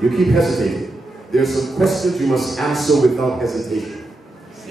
You keep hesitating. There are some questions you must answer without hesitation.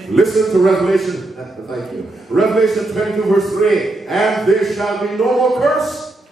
Listen to Revelation, thank you. Revelation 22 verse 3. And there shall be no more curse.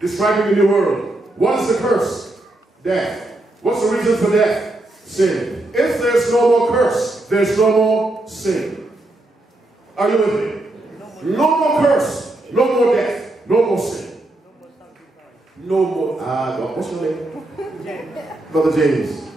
Describing the new world. What is the curse? Death. What's the reason for death? Sin. If there's no more curse, there's no more sin. Are you with me? No more curse, no more death, no more sin. No more. Ah, uh, what's your name? Brother James.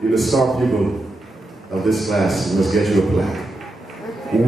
You're the star pupil of this class. We must get you a plaque.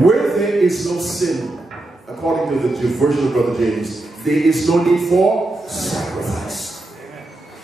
Where there is no sin, according to the version of Brother James, there is no need for sacrifice.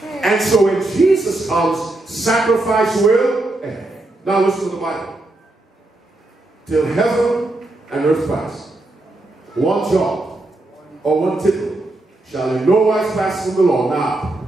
And so when Jesus comes, sacrifice will end. Now listen to the Bible. Till heaven and earth pass, one jot or one tittle shall in no wise pass from the law. Now,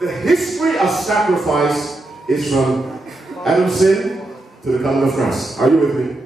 the history of sacrifice is from Adam's sin to the coming of Christ. Are you with me?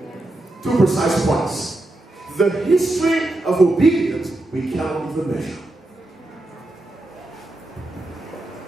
Two precise points. The history of obedience we cannot even measure.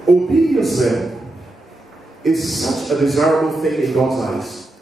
Obedience then is such a desirable thing in God's eyes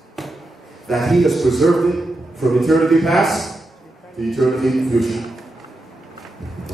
that He has preserved it from eternity past to eternity future.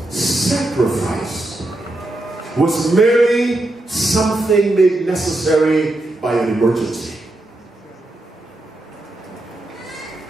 Sacrifice was merely something made necessary by an emergency.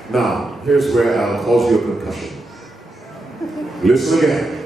Now, here's where I'll cause you a concussion. Listen again.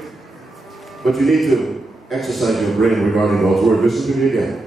But you need to exercise your brain regarding God's word. Listen to me again.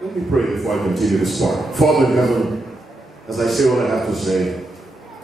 Let me pray before I continue this part. Father in heaven, as I say what I have to say,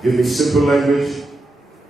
give me simple language.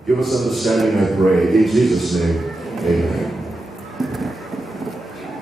Give us understanding, I pray. In Jesus' name, amen.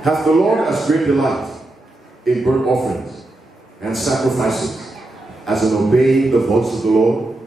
Hath the Lord as great delight in burnt offerings and sacrifices as in obeying the voice of the Lord?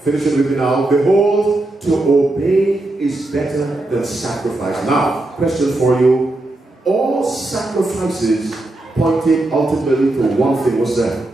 Finish it with me now. Behold, to obey is better than sacrifice. Now, question for you. All sacrifices pointing ultimately to one thing. What's that?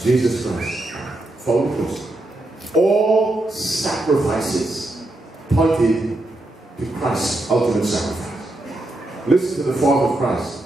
Jesus Christ. Follow close. All sacrifices pointed to Christ's ultimate sacrifice. Listen to the thought of Christ.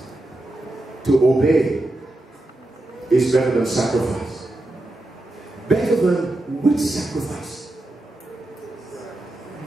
To obey is better than sacrifice. Better than which sacrifice?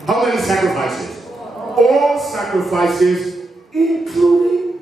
How many sacrifices? All sacrifices, including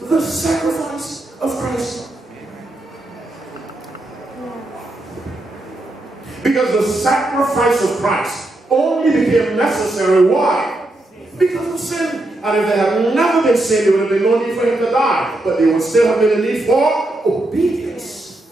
the sacrifice of Christ. Because the sacrifice of Christ only became necessary. Why? Because of sin. And if there had never been sin, there would have been no need for him to die. But there would still have been a need for obedience.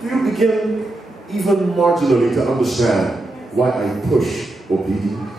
Do you begin even marginally to understand why I push obedience?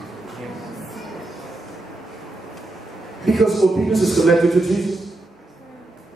Because obedience is connected to Jesus.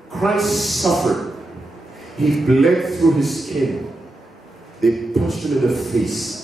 Christ suffered. He bled through his skin. They punched him in the face.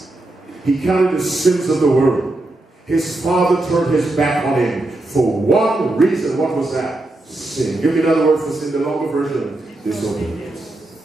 He counted the sins of the world. His father turned his back on him for one reason. What was that? Sin. Give me another word for sin, the longer version. Disobedience.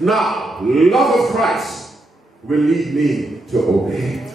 Now, love of Christ will lead me to obey.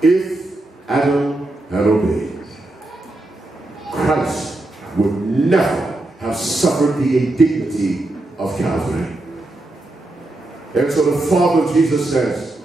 If Adam had obeyed, Christ would never have suffered the indignity of Calvary. And so the Father Jesus says,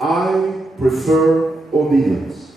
I prefer obedience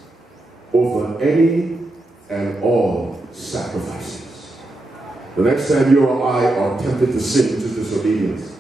over any and all sacrifices. The next time you or I are tempted to sin, which is disobedience,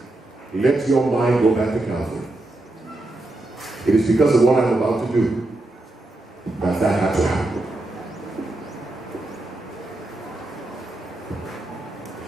let your mind go back to Calvary. It is because of what I'm about to do that that had to happen.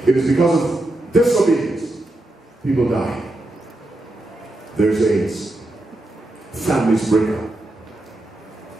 It is because of disobedience people die. There's AIDS. Families break up.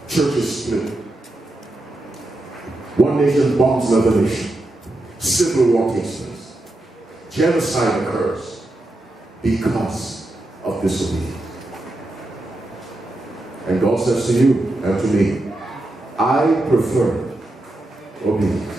Churches split. One nation bombs another nation. Civil war takes place. Genocide occurs because of disobedience. And God says to you and to me, I prefer obedience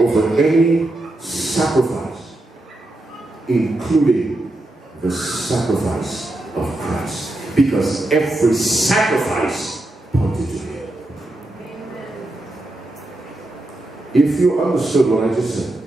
over any sacrifice including the sacrifice of Christ. Because every sacrifice pointed to Him. If you understood what I just said,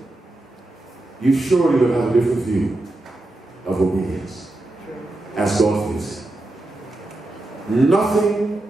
you surely will have a different view of obedience as God views. Nothing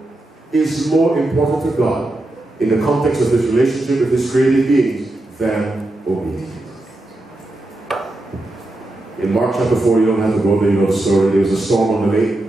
is more important to God in the context of his relationship with his created beings than obedience. In Mark chapter 4, you don't have to go there, you know the story. There was a storm on the lake.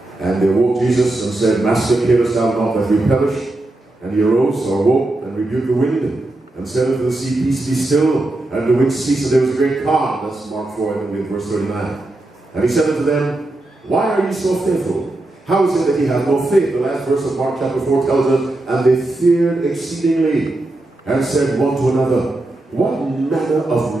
And they woke Jesus and said, Master, carest thou not that we perish? And he arose or woke and rebuked the wind and said unto the sea, Peace be still. And the wind ceased, and there was a great calm. That's Mark 4, I think, verse 39. And he said unto them, Why are you so fearful? How is it that he has no faith? The last verse of Mark chapter 4 tells us, And they feared exceedingly, and said one to another, What manner of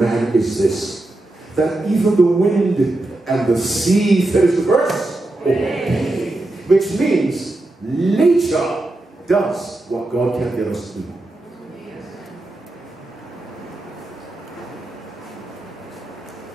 man is this, that even the wind and the sea, finish the verse, obey? Which means nature does what God can't get us to do.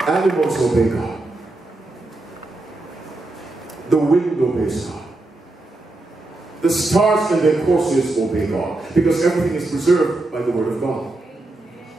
Animals obey God. The wind obeys God. The stars and their courses obey God. Because everything is preserved by the word of God.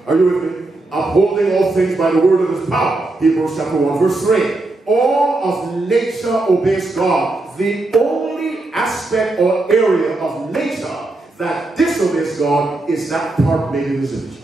Are you with me? Upholding all things by the word of his power. Hebrews chapter 1, verse 3. All of nature obeys God. The only aspect or area of nature that disobeys God is that part made in his image.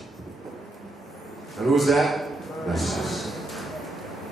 And who is that? That's us.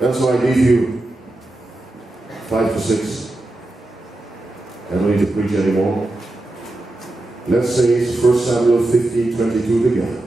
That's why I gave you five to six. I don't need to preach anymore. Let's say it's 1 Samuel 15, 22 together.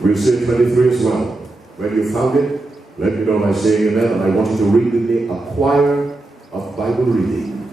We'll say 23 as well. When you found it, let me know by saying amen. And I want you to read me a choir of Bible reading.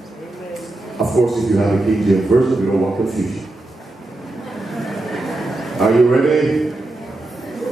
Of course, if you have a King James version, we don't want confusion. Are you ready?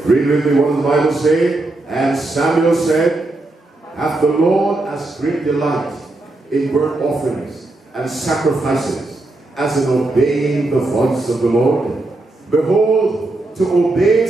Read with me what the Bible say? And Samuel said, Hath the Lord as great delight in burnt offerings and sacrifices as in obeying the voice of the Lord? Behold, to obey,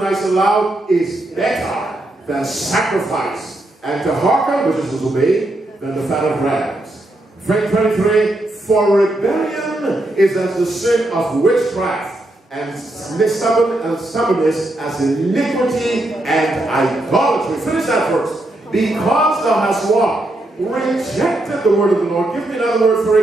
nice and loud, is better than sacrifice, and to hearken, which is to obey, than the fat of rams. Verse 23, for rebellion is as the sin of witchcraft and stubborn and stubbornness as iniquity and idolatry. Finish that verse. Because thou hast what? Rejected the word of the Lord. Give me another word for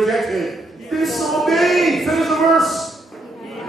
rejected. Disobeyed. Finish the verse.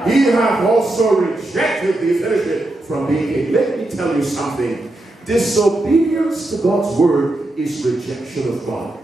He hath also rejected the finish from being king. Let me tell you something. Disobedience to God's word is rejection of God.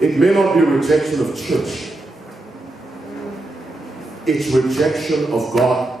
It may not be a rejection of church. It's rejection of God.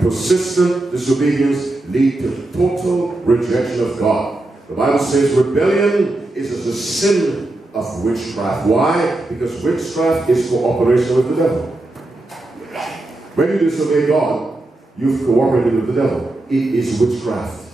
Persistent disobedience lead to total rejection of God. The Bible says rebellion is a sin of witchcraft. Why? Because witchcraft is cooperation with the devil. When you disobey God, you've cooperated with the devil. It is witchcraft.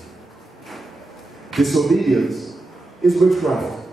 Disobedience is witchcraft.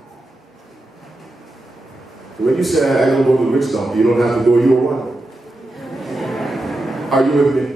When you say, I don't go to the witch doctor, you don't have to go, you're one. Are you with me?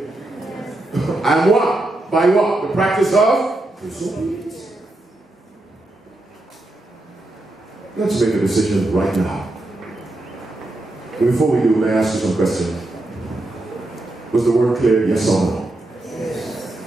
I'm what? By what? The practice of disobedience. Let's make a decision right now. Before we do, may I ask you some questions? Was the word clear? Yes or no? Yes.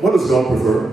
What does God prefer?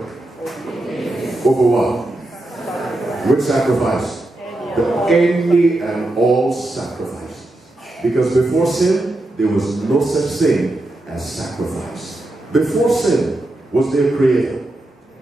Over what? Which sacrifice? The any and all sacrifices. Because before sin, there was no such thing as sacrifice. Before sin, was there a creator?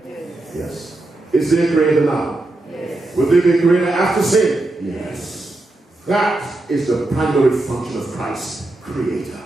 Yes. yes. Is there a creator now? Yes. Will there be a creator after sin? Yes. That is the primary function of Christ, creator.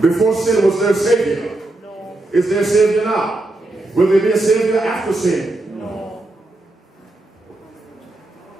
Before sin, was there a savior? No. Is there a savior now? Yes. Will there be a savior after sin? No.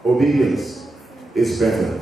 Obedience is better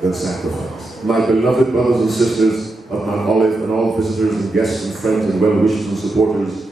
than sacrifice. My beloved brothers and sisters Mount Olive and all visitors and guests and friends and well-wishers and supporters,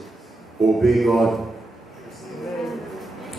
obey God.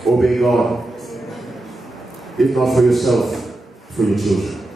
Obey God. If not for yourself, for your children.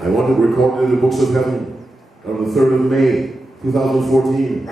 I want to record it in the books of heaven on the 3rd of May, 2014.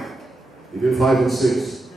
Even 5 and 6.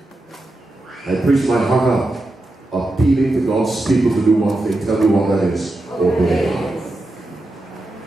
I preached my heart out, appealing to God's people to do one thing. Tell me what that is. Obey God.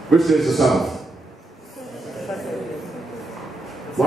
Which is the Sabbath?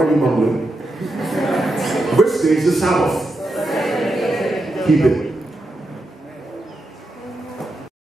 Are mumbling? Which is the Sabbath? Keep it.